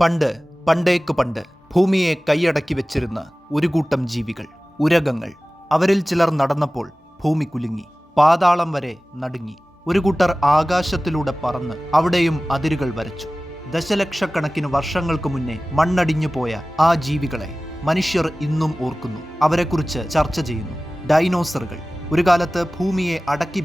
പണ്ട് പണ്ടേക്ക് പണ്ട് ഭൂമിയെ കൈയടക്കി വെച്ചിരുന്ന ഒരു കൂട്ടം ജീവികൾ ഉരകങ്ങൾ. അവരിൽ ചിലർ നടന്നപ്പോൾ ഭൂമി കുലുങ്ങി പാതാളം വരെ നടുങ്ങി. ഒരു കൂട്ടർ ആകാശത്തിലൂടെ പറന്ന് അവിടെയും അതിരുകൾ വരച്ചു. ദശലക്ഷക്കണക്കിന് വർഷങ്ങൾക്ക് മുന്നേ മണ്ണടിഞ്ഞു പോയ ആ ജീവികളെ മനുഷ്യർ ഇന്നും ഓർക്കുന്നു. അവരെക്കുറിച്ച് ചർച്ച ചെയ്യുന്നു. ഡൈനോസറുകൾ. ഒരു കാലത്ത് ഭൂമിയെ അടക്കി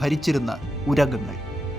ഭരിച്ചിരുന്ന ഉരകങ്ങൾ.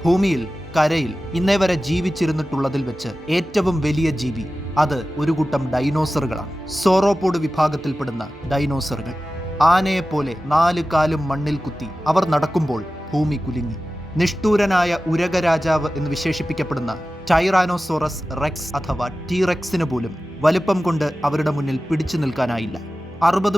ഭൂമിയിൽ കരയിൽ ഇന്നേ വരെ ജീവിച്ചിരുന്നിട്ടുള്ളതിൽ വെച്ച് ഏറ്റവും വലിയ ജീവി അത് ഒരു കൂട്ടം ഡൈനോസറുകളാണ്. സോറോപോഡ് വിഭാഗത്തിൽപ്പെടുന്ന ഡൈനോസറുകൾ. ആനയെപ്പോലെ നാല് കാലും മണ്ണിൽ കുത്തി അവർ നടക്കുമ്പോൾ ഭൂമി കുലുങ്ങി. നിഷ്ഠൂരനായ ഉരകരാജാവ് എന്ന് വിശേഷിപ്പിക്കപ്പെടുന്ന ടൈറാനോസോറസ് റെക്സ് അഥവാ ടീറെക്സിന് പോലും വലുപ്പം കൊണ്ട് അവരുടെ മുന്നിൽ പിടിച്ചു നിൽക്കാനായില്ല. അറുപത്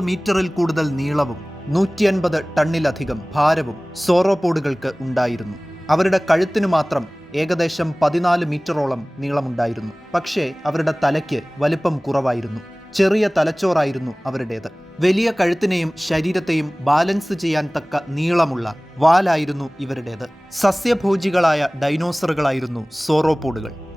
മീറ്ററിൽ കൂടുതൽ നീളവും നൂറ്റിയൻപത് ടണ്ണിലധികം ഭാരവും സോറോപോഡുകൾക്ക് ഉണ്ടായിരുന്നു. അവരുടെ കഴുത്തിനു മാത്രം ഏകദേശം പതിനാല് മീറ്ററോളം നീളമുണ്ടായിരുന്നു. പക്ഷേ അവരുടെ തലയ്ക്ക് വലിപ്പം കുറവായിരുന്നു. ചെറിയ തലച്ചോറായിരുന്നു അവരുടേത്. വലിയ കഴുത്തിനെയും ശരീരത്തെയും ബാലൻസ് ചെയ്യാൻ തക്ക നീളമുള്ള വാലായിരുന്നു ഇവരുടേത്. സസ്യഭോജികളായ ഡൈനോസറുകളായിരുന്നു സോറോപോഡുകൾ.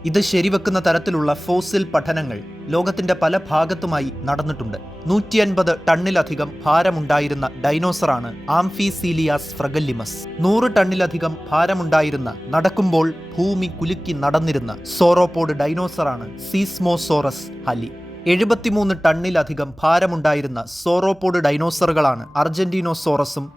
ഇത് ശരിവെക്കുന്ന തരത്തിലുള്ള ഫോസിൽ പഠനങ്ങൾ ലോകത്തിന്റെ പല ഭാഗത്തുമായി നടന്നിട്ടുണ്ട്. നൂറ്റി അൻപത് ടണ്ണിലധികം ഭാരമുണ്ടായിരുന്ന ഡൈനോസറാണ് ആംഫിസീലിയാസ് ഫ്രഗല്ലിമസ്. നൂറ് ടണ്ണിലധികം ഭാരമുണ്ടായിരുന്ന നടക്കുമ്പോൾ ഭൂമി കുലുക്കി നടന്നിരുന്ന സോറോപോഡ് ഡൈനോസറാണ് സീസ്മോസോറസ് ഹലി. എഴുപത്തിമൂന്ന് ടണ്ണിലധികം ഭാരമുണ്ടായിരുന്ന സോറോപോഡ് ഡൈനോസറുകളാണ് അർജന്റീനോസോറസും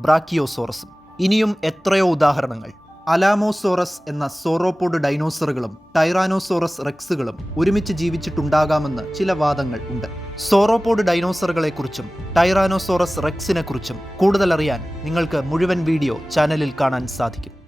ബ്രാക്കിയോസോറസും. ഇനിയും എത്രയോ ഉദാഹരണങ്ങൾ. അലാമോസോറസ് എന്ന സോറോപോഡ് ഡൈനോസറുകളും ടൈറാനോസോറസ് റെക്സുകളും ഒരുമിച്ച് ജീവിച്ചിട്ടുണ്ടാകാമെന്ന് ചില വാദങ്ങൾ ഉണ്ട്. സോറോപോഡ് ഡൈനോസറുകളെക്കുറിച്ചും ടൈറാനോസോറസ് റെക്സിനെക്കുറിച്ചും കൂടുതലറിയാൻ നിങ്ങൾക്ക് മുഴുവൻ വീഡിയോ ചാനലിൽ കാണാൻ സാധിക്കും.